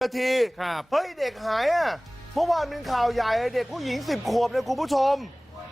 นาทีครับเฮ้ยเด็กหายอะเมื่อวานเป็นข่าวใหญ่เด็กผู้หญิงสิบขวบเนี่ยคุณผู้ชม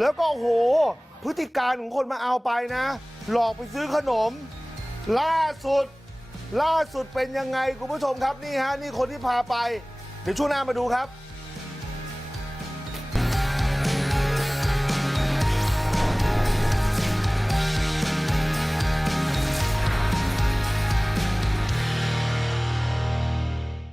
แล้วก็โอ้โหพฤติการของคนมาเอาไปนะ หลอกไปซื้อขนม ล่าสุด ล่าสุดเป็นยังไงคุณผู้ชมครับนี่ฮะนี่คนที่พาไป เดี๋ยวช่วงหน้ามาดูครับ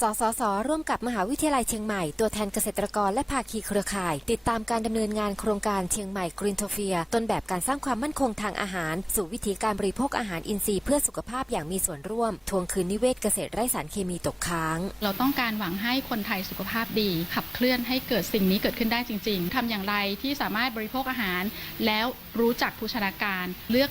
สสส ร่วมกับมหาวิทยาลัยเชียงใหม่ ตัวแทนเกษตรกรและภาคีเครือข่าย ติดตามการดำเนินงานโครงการเชียงใหม่กรีนโทเฟียต้นแบบการสร้างความมั่นคงทางอาหาร สู่วิธีการบริโภคอาหารอินทรีย์เพื่อสุขภาพอย่างมีส่วนร่วม ทวงคืนนิเวศเกษตรไร้สารเคมีตกค้าง เราต้องการหวังให้คนไทยสุขภาพดี ขับเคลื่อนให้เกิดสิ่งนี้เกิดขึ้นได้จริง ๆทำอย่างไรที่สามารถบริโภคอาหาร แล้วรู้จักโภชนาการเลือก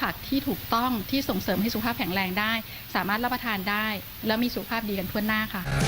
ผักที่ถูกต้องที่ส่งเสริมให้สุขภาพแข็งแรงได้ สามารถรับประทานได้ แล้วมีสุขภาพดีกันทั่วหน้าค่ะ